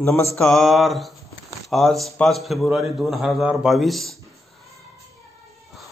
नमस्कार. आज पाच फेब्रुवारी दोन हजार बावीस.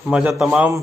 माझ्या तमाम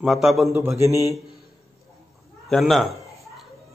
माताबंधू भगिनी यांना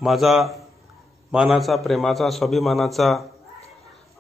माझा मानाचा प्रेमाचा स्वाभिमानाचा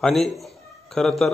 आणि खरं तर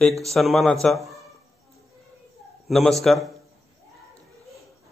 एक सन्मानाचा नमस्कार.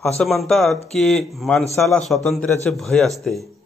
असं म्हणतात की माणसाला स्वातंत्र्याचे भय असते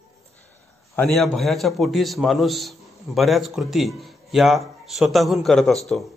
आणि या भयाच्या पोटीस माणूस बऱ्याच कृती या स्वतःहून करत असतो.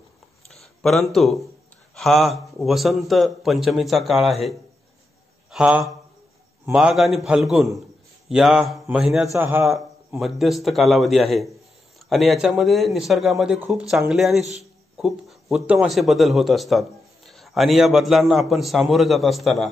परंतु हा वसंत पंचमीचा काळ आहे. हा माघ आणि फाल्गुन या महिन्याचा हा मध्यस्थ कालावधी आहे. आणि याच्यामध्ये निसर्गामध्ये खूप चांगले आणि खूप उत्तम असे बदल होत असतात. आणि या बदलांना आपण सामोरं जात असताना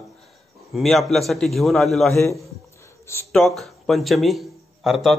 मी आपल्यासाठी घेऊन आलेलो आहे स्टॉक पंचमी अर्थात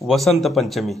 वसंत पंचमी.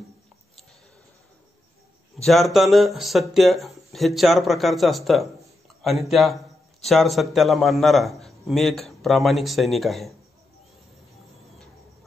ज्या अर्थानं सत्य हे चार प्रकारचं असतं आणि त्या चार सत्याला मानणारा मी एक प्रामाणिक सैनिक आहे.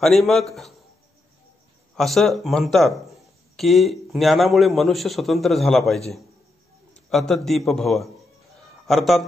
आणि मग असं म्हणतात की ज्ञानामुळे मनुष्य स्वतंत्र झाला पाहिजे. अतदीप भव. अर्थात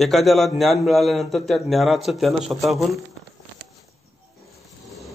एखाद्याला ज्ञान मिळाल्यानंतर त्या ज्ञानाचं त्यानं स्वतःहून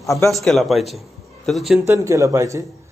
अभ्यास केला पाहिजे. त्याचं चिंतन केलं पाहिजे.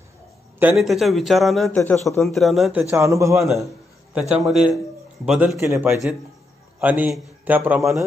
त्याने त्याच्या विचारानं त्याच्या स्वातंत्र्यानं त्याच्या अनुभवानं त्याच्यामध्ये बदल केले पाहिजेत. आणि त्याप्रमाणे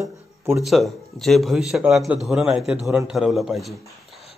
पुढचं जे भविष्यकाळातलं धोरण आहे ते धोरण ठरवलं पाहिजे.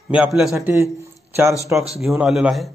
मी आपल्यासाठी चार स्टॉक्स घेऊन आलेलो आहे.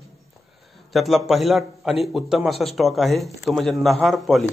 त्यातला पहिला आणि उत्तम असा स्टॉक आहे तो म्हणजे नहार पॉली.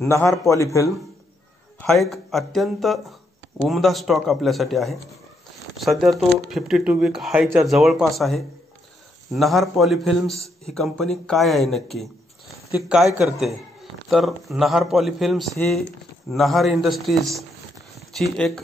नहार पॉलीफिल्म हा एक अत्यंत उमदा स्टॉक आपल्यासाठी आहे. सध्या तो फिफ्टी टू वीक हायच्या जवळपास आहे. नहार पॉलिफिल्म्स ही कंपनी काय आहे नक्की? ती काय करते? तर नहार पॉलिफिल्म्स ही नहार इंडस्ट्रीजची एक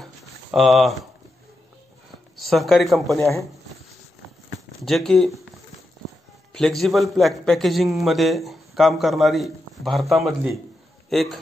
सहकारी कंपनी आहे जे की फ्लेक्झिबल प्लॅक पॅकेजिंगमध्ये काम करणारी भारतामधली एक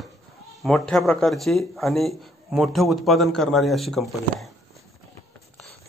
मोठ्या प्रकारची आणि मोठं उत्पादन करणारी अशी कंपनी आहे.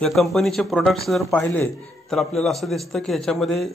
या कंपनीचे प्रोडक्ट्स जर पाहिले तर आपल्याला असं दिसतं की याच्यामध्ये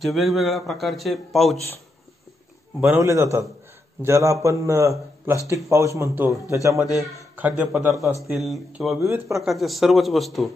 जे वेगवेगळ्या प्रकारचे पाऊच बनवले जातात ज्याला आपण प्लास्टिक पाऊच म्हणतो ज्याच्यामध्ये खाद्यपदार्थ असतील किंवा विविध प्रकारच्या सर्वच वस्तू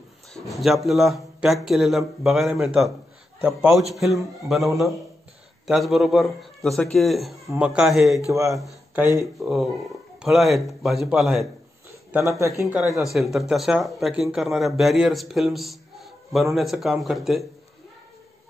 ज्या आपल्याला पॅक केलेल्या बघायला मिळतात त्या पाऊच फिल्म बनवणं त्याचबरोबर जसं की मका आहे किंवा काही फळं आहेत भाजीपाला आहेत त्यांना पॅकिंग करायचं असेल तर तशा पॅकिंग करणाऱ्या बॅरियर्स फिल्म्स बनवण्याचं काम करते.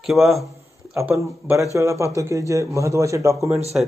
किंवा आपण बऱ्याच वेळा पाहतो की जे महत्त्वाचे डॉक्युमेंट्स आहेत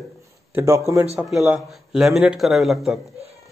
ते डॉक्युमेंट्स आपल्याला लॅमिनेट करावे लागतात.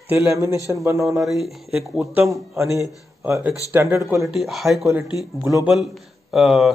ते लॅमिनेशन बनवणारी एक उत्तम आणि एक standard quality high quality global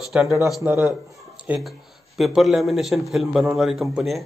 standard असणारं एक पेपर लॅमिनेशन फिल्म बनवणारी कंपनी आहे.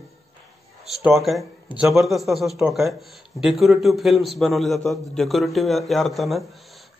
स्टॉक आहे. जबरदस्त असा स्टॉक आहे. डेकोरेटिव्ह फिल्म्स बनवले जातात. डेकोरेटिव्ह या अर्थानं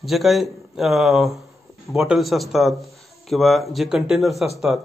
जे काही बॉटल्स असतात किंवा जे कंटेनर्स असतात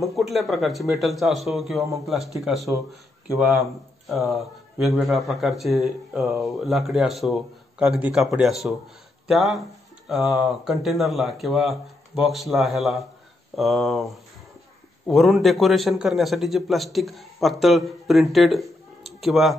मग कुठल्या प्रकारचे मेटलचा असो किंवा मग प्लास्टिक असो किंवा वेगवेगळ्या प्रकारचे लाकडे असो कागदी कापडे असो त्या कंटेनरला किंवा बॉक्सला ह्याला वरून डेकोरेशन करण्यासाठी जे प्लास्टिक पातळ प्रिंटेड किंवा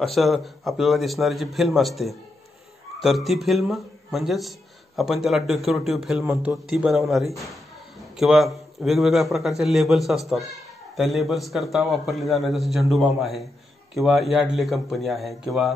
असं आपल्याला दिसणारी जी फिल्म असते तर ती फिल्म म्हणजेच आपण त्याला डेकोरेटिव्ह फिल्म म्हणतो ती बनवणारी किंवा वेगवेगळ्या प्रकारचे लेबल्स असतात. त्या लेबल्सकरता वापरले जाणारे जसं झेंडूबाम आहे किंवा यार्डले कंपनी आहे किंवा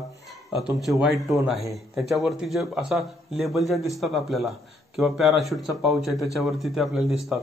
तुमचे व्हाईट टोन आहे त्याच्यावरती जे असा लेबल ज्या दिसतात आपल्याला किंवा पॅराशूटचा पाऊच आहे त्याच्यावरती ते आपल्याला दिसतात.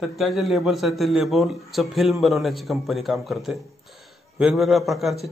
तर त्या जे लेबल्स आहेत ते लेबलचं फिल्म बनवण्याची कंपनी काम करते. वेगवेगळ्या प्रकारचे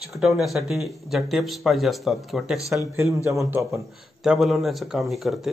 चिकटवण्यासाठी ज्या टेप्स पाहिजे असतात किंवा टेक्स्टाईल फिल्म ज्या म्हणतो आपण त्या बनवण्याचं काम ही करते.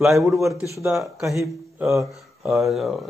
प्लायवूडवरती सुद्धा काही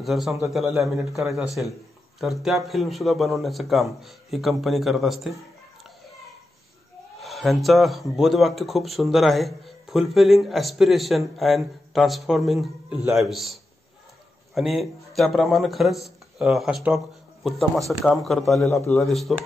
जर समजा त्याला लॅमिनेट करायचं असेल तर त्या फिल्मसुद्धा बनवण्याचं काम ही कंपनी करत असते. ह्यांचा बोधवाक्य खूप सुंदर आहे. Fulfilling aspiration and transforming lives आणि त्याप्रमाणे खरंच हा स्टॉक उत्तम असं काम करत आलेलं आपल्याला दिसतो.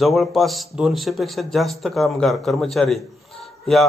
जवळपास दोनशेपेक्षा जास्त कामगार कर्मचारी या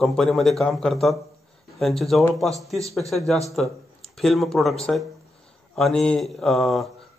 कंपनीमध्ये काम करतात. यांचे जवळपास तीसपेक्षा जास्त फिल्म प्रोडक्ट्स आहेत. आणि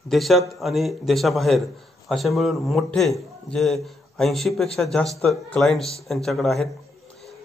देशात आणि देशाबाहेर असे मिळून मोठे जे ऐंशीपेक्षा जास्त क्लायंट्स यांच्याकडे आहेत.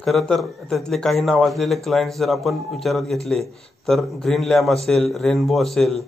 खरं तर त्यातले काही नावाजलेले क्लायंट्स जर आपण विचारात घेतले तर ग्रीन लॅम असेल रेनबो असेल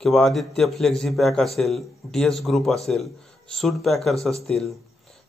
किंवा आदित्य फ्लेक्झी पॅक असेल डी एस ग्रुप असेल सूट पॅकर्स असतील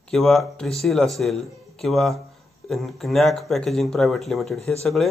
किंवा ट्रिसिल असेल किंवा नॅक पॅकेजिंग प्रायव्हेट लिमिटेड हे सगळे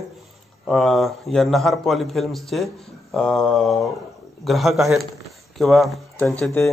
या नहार पॉलिफिल्म्सचे फिल्म्सचे ग्राहक आहेत किंवा त्यांचे ते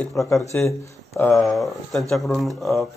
एक प्रकारचे त्यांच्याकडून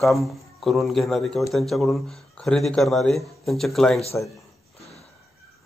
काम करून घेणारे किंवा त्यांच्याकडून खरेदी करणारे त्यांचे क्लायंट्स आहेत.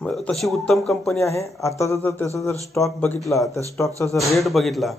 मग तशी उत्तम कंपनी आहे. आताचा जर त्याचा जर स्टॉक बघितला त्या स्टॉकचा जर रेट बघितला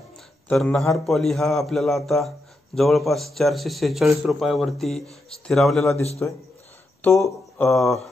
तर नहार पॉली हा आपल्याला आता जवळपास चारशे सेहेचाळीस रुपयावरती स्थिरावलेला दिसतोय. तो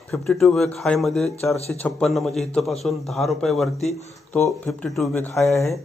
फिफ्टी टू वीक हायमध्ये चारशे छप्पन्न म्हणजे इथंपासून दहा रुपयावरती तो फिफ्टी टू वीक हाय आहे.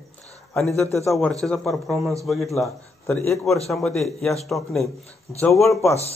आणि जर त्याचा वर्षाचा परफॉर्मन्स बघितला तर एक वर्षामध्ये या स्टॉकने जवळपास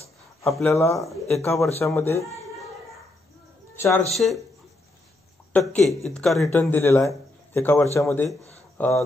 आपल्याला एका वर्षामध्ये चारशे टक्के इतका रिटर्न दिलेला आहे. एका वर्षामध्ये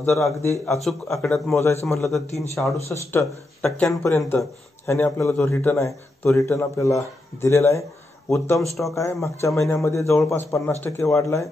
जर अगदी अचूक आकड्यात मोजायचं म्हटलं तर तीनशे अडुसष्ट टक्क्यांपर्यंत ह्याने आपल्याला जो रिटर्न आहे तो रिटर्न आपल्याला दिलेला आहे. उत्तम स्टॉक आहे. मागच्या महिन्यामध्ये जवळपास पन्नास टक्के वाढला आहे.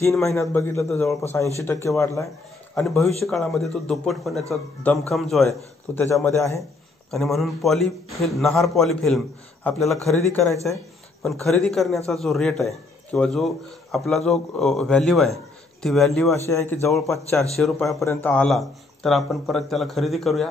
तीन महिन्यात बघितलं तर जवळपास ऐंशी टक्के वाढला आहे. आणि भविष्य काळामध्ये तो दुप्पट होण्याचा दमखम जो आहे तो त्याच्यामध्ये आहे. आणि म्हणून poly film Nahar poly film आपल्याला खरेदी करायचं आहे. पण खरेदी करण्याचा जो रेट आहे किंवा जो आपला जो व्हॅल्यू आहे ती व्हॅल्यू अशी आहे की जवळपास चारशे रुपयापर्यंत आला तर आपण परत त्याला खरेदी करूया.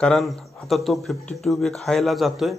कारण आता तो फिफ्टी टू वीक हायला जातोय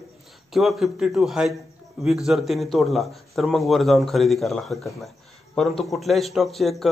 किंवा फिफ्टी टू हाय वीक जर त्यांनी तोडला तर मग वर जाऊन खरेदी करायला हरकत नाही. परंतु कुठल्याही स्टॉकची एक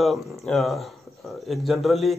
एक जनरली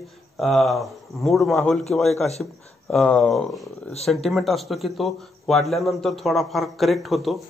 मूड माहोल किंवा एक अशी सेंटिमेंट असतो की तो वाढल्यानंतर थोडाफार करेक्ट होतो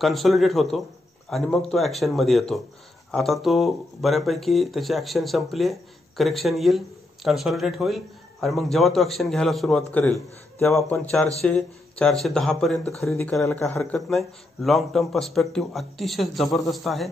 कन्सोलिडेट होतो. आणि मग तो ॲक्शनमध्ये येतो. आता तो बऱ्यापैकी त्याची ॲक्शन संपली करेक्शन येईल कन्सॉलिडेट होईल आणि मग जेव्हा तो ॲक्शन घ्यायला सुरुवात करेल तेव्हा आपण चारशे चारशे दहापर्यंत खरेदी करायला काय हरकत नाही. लॉंग टर्म पर्स्पेक्टिव्ह अतिशय जबरदस्त आहे.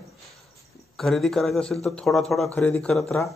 खरेदी करायचं असेल तर थोडा थोडा खरेदी करत राहा.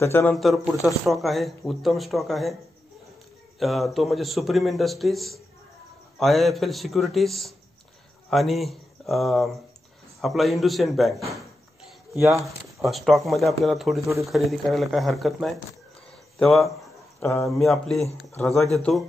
त्याच्यानंतर पुढचा स्टॉक आहे उत्तम स्टॉक आहे. तो म्हणजे Supreme Industries I I F L Securities आणि आपला इंडुसियन बँक. या स्टॉकमध्ये आपल्याला थोडी थोडी खरेदी करायला काय हरकत नाही. तेव्हा मी आपली रजा घेतो.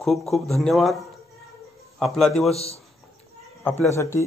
खूप खूप धन्यवाद. आपला दिवस आपल्यासाठी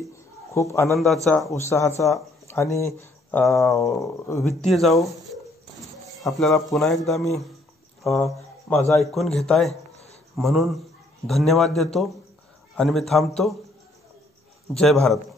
खूप आनंदाचा उत्साहाचा आणि वित्तीय जाऊ आपल्याला पुन्हा एकदा मी माझा ऐकून घेत आहे म्हणून धन्यवाद देतो आणि मी थांबतो. जय भारत.